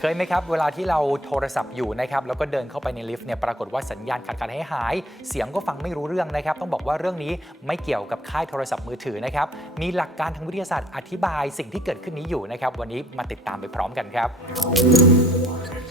เคยไหมครับ เวลาที่เราโทรศัพท์อยู่นะครับแล้วก็เดินเข้าไปในลิฟต์เนี่ยปรากฏว่าสัญญาณขาดขาดให้หาย เสียงก็ฟังไม่รู้เรื่องนะครับ ต้องบอกว่าเรื่องนี้ไม่เกี่ยวกับค่ายโทรศัพท์มือถือนะครับมีหลักการทางวิทยาศาสตร์อธิบายสิ่งที่เกิดขึ้นนี้อยู่นะครับวันนี้มาติดตามไปพร้อมกันครับ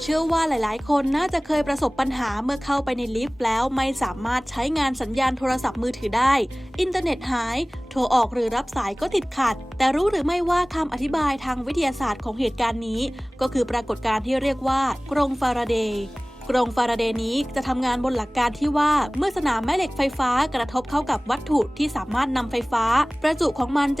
เชื่อว่าหลาย ๆ คนน่าจะเคยประสบปัญหาเมื่อเข้าไปในลิฟต์แล้วไม่สามารถใช้งานสัญญาณโทรศัพท์มือถือได้ อินเทอร์เน็ตหาย โทรออกหรือรับสายก็ติดขัด แต่รู้หรือไม่ว่าคำอธิบายทางวิทยาศาสตร์ของเหตุการณ์นี้ ก็คือปรากฏการณ์ที่เรียกว่ากรงฟาราเดย์กรงฟาราเดย์นี้จะทำงานบนหลักการที่ว่าเมื่อสนามแม่เหล็กไฟฟ้ากระทบเข้ากับวัตถุที่สามารถนำไฟฟ้า ประจุของมันจ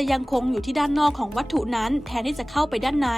ะยังคงอยู่ที่ด้านนอกของวัตถุนั้น แทนที่จะเข้าไปด้านใน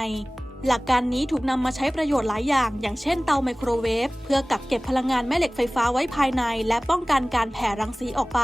หลักการนี้ถูกนำมาใช้ประโยชน์หลายอย่าง อย่างเช่นเตาไมโครเวฟเพื่อกักเก็บพลังงานแม่เหล็กไฟฟ้าไว้ภายใน และป้องกันการแผ่รังสีออกไป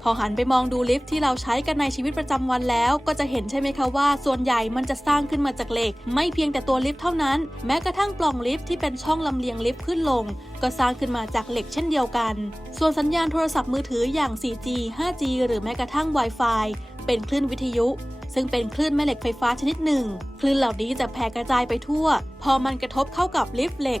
พอหันไปมองดูลิฟต์ที่เราใช้กันในชีวิตประจำวันแล้ว ก็จะเห็นใช่ไหมคะว่า ส่วนใหญ่มันจะสร้างขึ้นมาจากเหล็ก ไม่เพียงแต่ตัวลิฟต์เท่านั้น แม้กระทั่งปล่องลิฟต์ที่เป็นช่องลำเลียงลิฟต์ขึ้นลง ก็สร้างขึ้นมาจากเหล็กเช่นเดียวกัน ส่วนสัญญาณโทรศัพท์มือถืออย่าง 4G 5G หรือแม้กระทั่ง Wi-Fi เป็นคลื่นวิทยุ ซึ่งเป็นคลื่นแม่เหล็กไฟฟ้าชนิดหนึ่ง คลื่นเหล่านี้จะแผ่กระจายไปทั่ว พอมันกระทบเข้ากับลิฟต์เหล็ก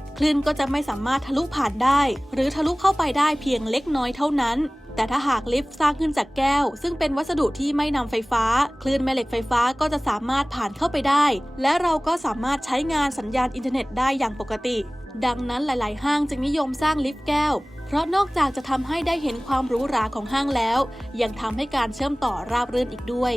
คลื่นก็จะไม่สามารถทะลุผ่านได้ หรือทะลุเข้าไปได้เพียงเล็กน้อยเท่านั้นแต่ถ้าหากลิฟต์สร้างขึ้นจากแก้ว ซึ่งเป็นวัสดุที่ไม่นำไฟฟ้า คลื่นแม่เหล็กไฟฟ้าก็จะสามารถผ่านเข้าไปได้ และเราก็สามารถใช้งานสัญญาณอินเทอร์เน็ตได้อย่างปกติ ดังนั้นหลาย ๆ ห้างจึงนิยมสร้างลิฟต์แก้ว เพราะนอกจากจะทำให้ได้เห็นความหรูหราของห้างแล้ว ยังทำให้การเชื่อมต่อราบรื่นอีกด้วย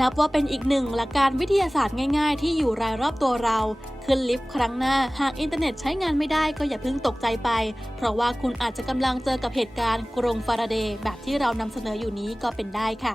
นับว่าเป็นอีกหนึ่งหลักการวิทยาศาสตร์ง่ายๆ ที่อยู่รายรอบตัวเรา ขึ้นลิฟต์ครั้งหน้า หากอินเทอร์เน็ตใช้งานไม่ได้ก็อย่าเพิ่งตกใจไป เพราะว่าคุณอาจจะกำลังเจอกับเหตุการณ์กรงฟาราเดย์แบบที่เรานำเสนออยู่นี้ก็เป็นได้ค่ะ